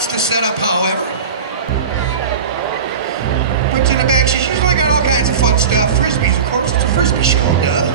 shots to set up, however. Went in the back, she's usually got all kinds of fun stuff. Frisbees, of course, it's a frisbee show, duh.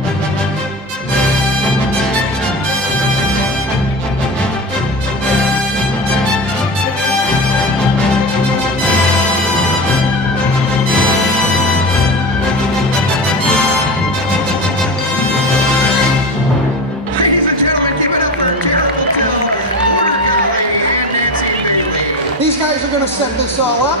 These guys are gonna set this all up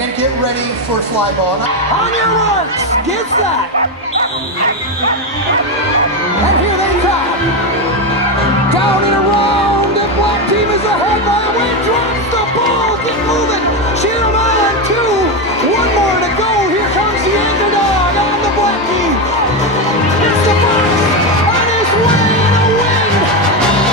and get ready for fly ball. On your marks, get that!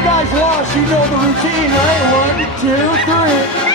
you guys lost, you know the routine, right? One, two, three.